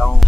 மாட்டோம்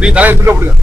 நீ தலையை போடுங்க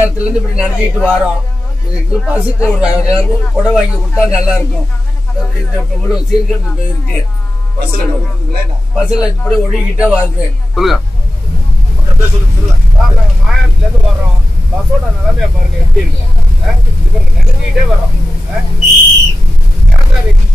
தலைநகரத்துலேருந்து இப்படி நடத்திட்டு வரோம். பசுக்கு ஒரு கொடை வாங்கி கொடுத்தா நல்லா இருக்கும் இவ்வளோ சீர்கேடு இருக்கு. பஸ்ல இப்படி ஒழுகிட்டே வருது. வர்றோம். பஸ்ஸோட நிலைமைய பாருங்க எப்படி இருக்கு?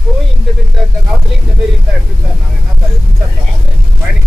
போய் இந்த இந்த காலத்துலயும் இந்த மாதிரி இருந்தா எப்படி சார்? நாங்க என்ன சார்